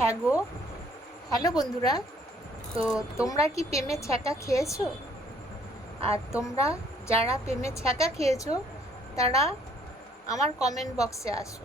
হ্যাঁ গো। হ্যালো বন্ধুরা, তো তোমরা কি প্রেমে ছ্যাঁকা খেয়েছো? আর তোমরা যারা প্রেমে ছ্যাঁকা খেয়েছো, তারা আমার কমেন্ট বক্সে আসো।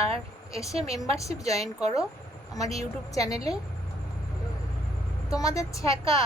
আর এসে মেম্বারশিপ জয়েন করো আমার ইউটিউব চ্যানেলে তোমাদের ছ্যাঁকা,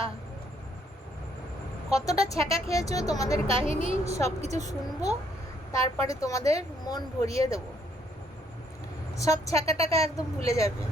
কতটা ছ্যাঁকা খেয়েছো, তোমাদের কাহিনী সব কিছু শুনব, তারপরে তোমাদের মন ভরিয়ে দেবো। সব ছ্যাঁকা টাকা একদম ভুলে যাবে।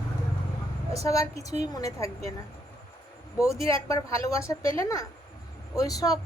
ওসব আর কিছুই মনে থাকবে না। বৌদির একবার ভালোবাসা পেলে না ওই সব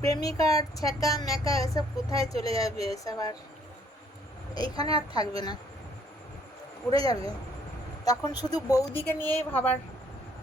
প্রেমিকার ছ্যাঁকা ম্যাকা এসব কোথায় চলে যাবে এসব আর? এইখানে আর থাকবে না। উড়ে যাবে। তখন শুধু বৌদিকে নিয়েই ভাবার,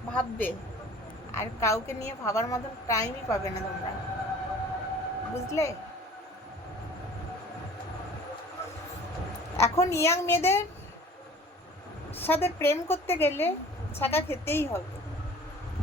ভাববে। আর কাউকে নিয়ে ভাবার মতন টাইমই পাবে না তোমরা। বুঝলে? এখন ইয়াং মেয়েদের সাথে প্রেম করতে গেলে ছাকা খেতেই হবে।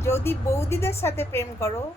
যদি বৌদিদের সাথে প্রেম করো,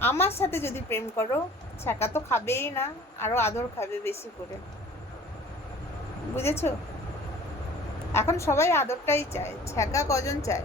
আমার সাথে যদি প্রেম করো ছাকা তো খাবেই না আরও আদর খাবে বেশি করে। বুঝেছ? এখন সবাই আদরটাই চায় ছ্যাঁকা কজন চায়?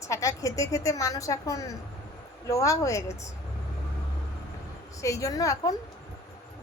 ছ্যাঁকা খেতে খেতে মানুষ এখন লোহা হয়ে গেছে। সেই জন্য এখন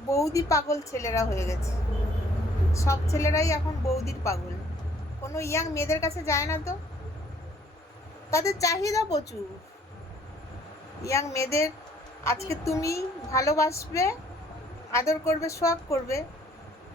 বৌদি পাগল ছেলেরা হয়ে গেছে। সব ছেলেরাই এখন বৌদির পাগল। কোনো ইয়াং মেয়েদের কাছে যায় না তো? তাদের চাহিদা প্রচুর। ইয়াং মেয়েদের আজকে তুমি ভালোবাসবে, আদর করবে সব করবে,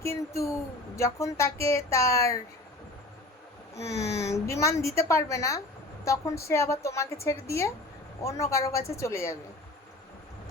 কিন্তু যখন তাকে তার বিমান দিতে পারবে না, তখন সে আবার তোমাকে ছেড়ে দিয়ে অন্য কারও কাছে চলে যাবে।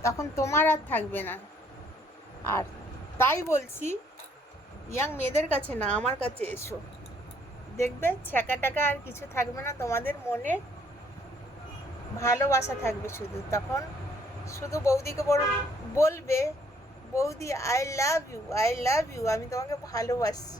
তখন তোমার আর থাকবে না। আর তাই বলছি, ইয়াং মেয়েদের কাছে না, আমার কাছে এসো। দেখবে ছ্যাঁকা টাকা আর কিছু থাকবে না, তোমাদের মনে ভালোবাসা থাকবে শুধু। তখন শুধু বৌদিকে বলবে, বৌদি I love you I love you আমি তোমাকে ভালোবাসি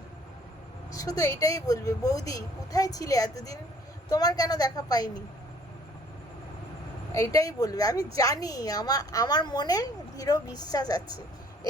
শুধু এটাই বলবে, বৌদি, কোথায় ছিলে এতদিন? তোমার কেন দেখা পাইনি? এইটাই বলবে। আমি জানি, আমার আমার মনে দৃঢ় বিশ্বাস আছে।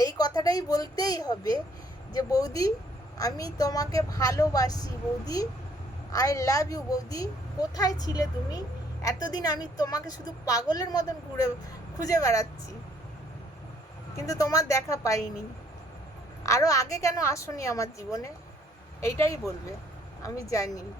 এই কথাটাই বলতেই হবে যে, বৌদি আমি তোমাকে ভালোবাসি বৌদি। আই লাভ ইউ বৌদি। কোথায় ছিলে তুমি? এতদিন আমি তোমাকে শুধু পাগলের মতন ঘুরে, খুঁজে বেড়াচ্ছি। কিন্তু তোমার দেখা পাইনি। আরও আগে কেন আসনি আমার জীবনে? এইটাই বলবে। আমি জানি।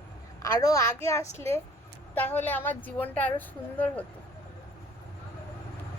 আরও আগে আসলে তাহলে আমার জীবনটা আরও সুন্দর হতো।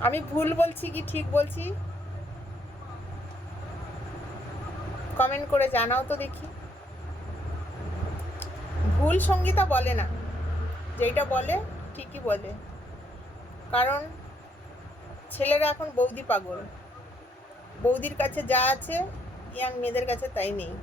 আমি ভুল বলছি কি ঠিক বলছি? কমেন্ট করে জানাও তো দেখি। ভুল সঙ্গীতা বলে না। যেটা বলে, ঠিকই বলে। কারণ ছেলেরা এখন বৌদি পাগল। বৌদির কাছে যা আছে, ইয়াং মেয়েদের কাছে তাই নেই।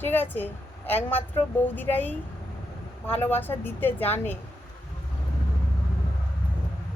ঠিক আছে? একমাত্র বৌদিরাই ভালোবাসা দিতে জানে।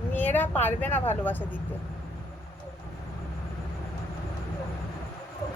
মেয়েরা পারবে না ভালোবাসা দিতে।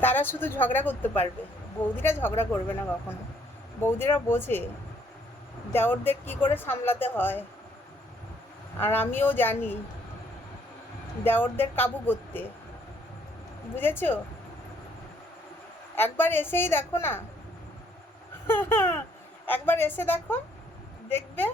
তারা শুধু ঝগড়া করতে পারবে। বৌদিরা ঝগড়া করবে না কখনো। বৌদিরা বোঝে, দেওরদের কি করে সামলাতে হয়। আর আমিও জানি, দেওরদের কাবু করতে। বুঝেছ? একবার এসেই দেখো না। একবার এসে দেখো, দেখবে,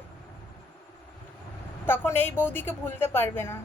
তখন এই বৌদিকে ভুলতে পারবে না।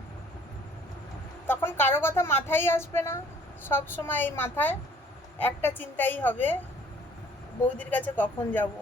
তখন কারও কথা মাথায় আসবে না। সব সময় এই মাথায় একটা চিন্তাই হবে, বৌদির কাছে কখন যাব,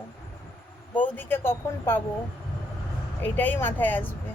বৌদিকে কখন পাবো এইটাই মাথায় আসবে।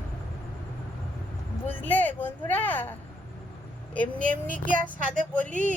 বুঝলে বন্ধুরা? এমনি এমনি কি আর সাদে বলি?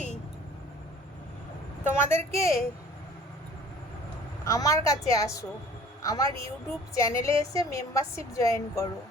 তোমাদেরকে আমার কাছে আসো, আমার ইউটিউব চ্যানেলে এসে মেম্বারশিপ জয়েন করো।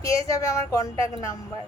পেয়ে যাবে আমার কন্ট্যাক্ট নাম্বার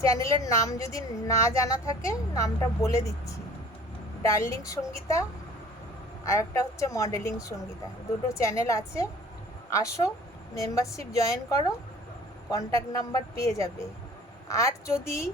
চ্যানেলের নাম যদি না জানা থাকে, নামটা বলে দিচ্ছি। ডার্লিং সঙ্গীতা আর একটা হচ্ছে মডেলিং সঙ্গীতা। দুটো চ্যানেল আছে। আসো মেম্বারশিপ জয়েন করো কন্ট্যাক্ট নাম্বার পেয়ে যাবে। আর যদি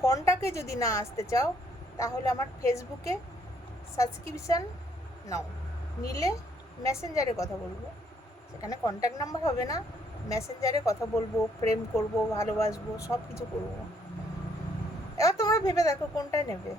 কন্ট্যাক্টে যদি না আসতে চাও, তাহলে আমার ফেসবুকে সাবস্ক্রিপশান নাও। নিলে মেসেঞ্জারে কথা বলব। সেখানে কন্ট্যাক্ট নাম্বার হবে না। মেসেঞ্জারে কথা বলব, প্রেম করব, ভালোবাসবো সব কিছু করব। এবার তোমরা ভেবে দেখো কোনটা নেবে।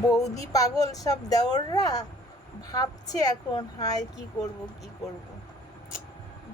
বৌদি পাগল সব দেওররা ভাবছে এখন, হায়, কি করব কি করব।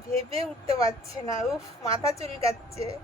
ভেবে উঠতে পারছে না, উফ, মাথা চুলকাচ্ছে।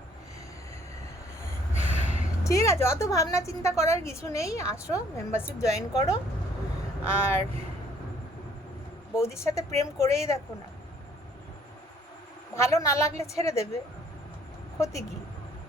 ঠিক আছে, অত ভাবনা চিন্তা করার কিছু নেই। আসো মেম্বারশিপ জয়েন করো। আর বৌদির সাথে প্রেম করেই দেখো না। ভালো না লাগলে ছেড়ে দেবে। ক্ষতি কি?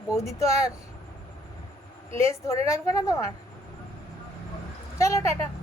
বৌদি তো আর লেস ধরে রাখবে না তোমার। চলো টাটা।